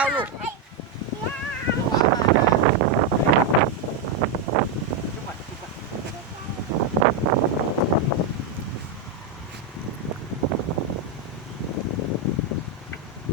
เบาๆลูก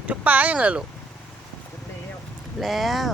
จุ๊บป้ายังเลยลูกแล้ว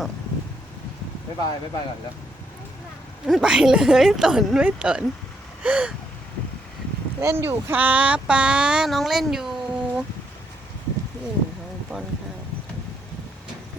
บ๊ายบายบ๊ายบายก่อนแล้วไปเลยตนไม่ตน เล่นอยู่ครับป้าน้องเล่นอยู่เล่นอยู่ครับป้อนข้าว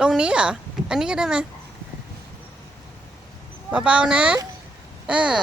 ตรงนี้เหรอ อันนี้ก็ได้ไหมเบาๆนะ เออ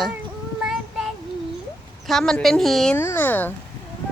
มันเป็นหินครับมันเป็นหิน เออ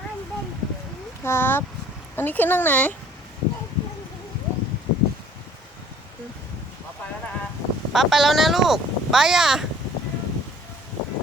มันเป็นหินครับ อันนี้ขึ้นทางไหนเอาไปแล้วนะป้าไปแล้วนะลูกบายอะ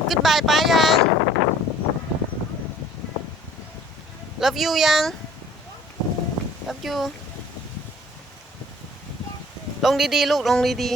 กึดบายป้ายัง love you ยัง love you ลงดีๆ ลูกลงดี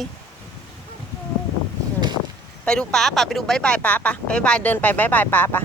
ๆ ไปดูป้าป่ะไปดูบายบายป้าป่ะบายบายเดินไปบายบายป้าป่ะ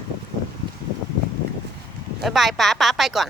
บายบายป้าป้าไปก่อน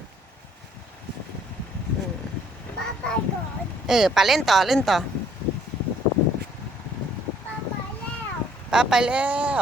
ป้าไปก่อน เออป้าเล่นต่อเล่นต่อป้าไปแล้วป้าไปแล้ว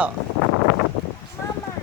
มามา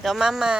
เดี๋ยวมาใหม่